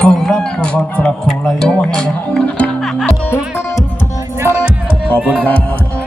ของรับรางวัลสำหรับของไรโอแฮนะฮะขอบคุณครับ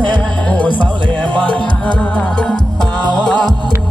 แหล่โอ้สาวแหล่บ้านนาตาว่า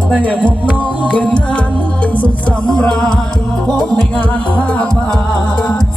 ได้พบน้องเกินงานสุขสำราญพบในงานผ้าป่า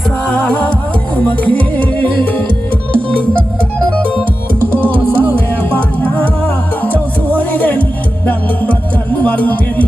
สามัคคีโอ้สาวแหล่บ้านนาเจ้าสวยเด่น ดังประจันวันเพ็ญ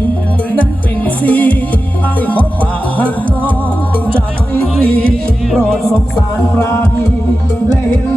นั้นเป็นสีไอ้ายขอฝาหักน้องจากไมตรีโปรดสงสารปราณีและเห็น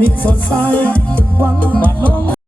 มิตรสดใสหวังว่าน้อง